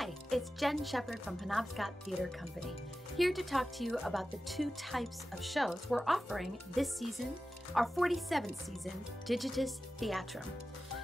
Hi, it's Jen Shepard from Penobscot Theatre Company, here to talk to you about the two types of shows we're offering this season, our 47th season, Digitus Theatrum.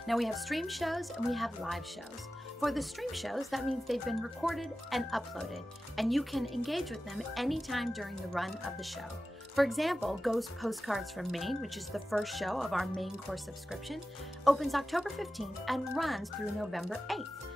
Now we have stream shows and we have live shows. For the stream shows, that means they've been recorded and uploaded, and you can engage with them anytime during the run of the show. For example, Ghost Postcards from Maine, which is the first show of our main course subscription, opens October 15th and runs through November 8th.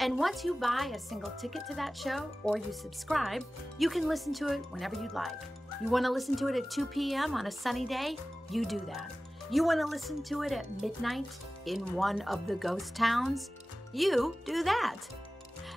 And once you buy a single ticket to that show or you subscribe, you can listen to it whenever you'd like. You want to listen to it at 2 p.m. on a sunny day? You do that. You want to listen to it at midnight in one of the ghost towns? You do that.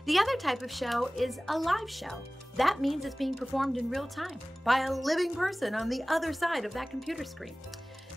The other type of show is a live show. That means it's being performed in real time by a living person on the other side of that computer screen.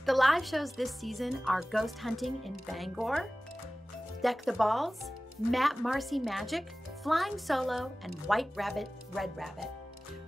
The live shows this season are Ghost Hunting in Bangor, Deck the Balls, Matt Marcy Magic, Flying Solo, and White Rabbit, Red Rabbit.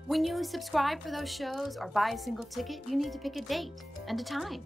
When you subscribe for those shows or buy a single ticket, you need to pick a date and a time.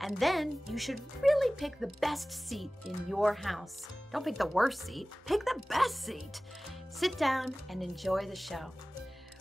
And then you should really pick the best seat in your house. Don't pick the worst seat, pick the best seat. Sit down and enjoy the show.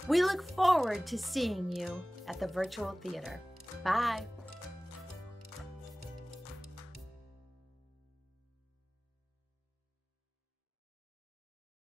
We look forward to seeing you at the virtual theater. Bye.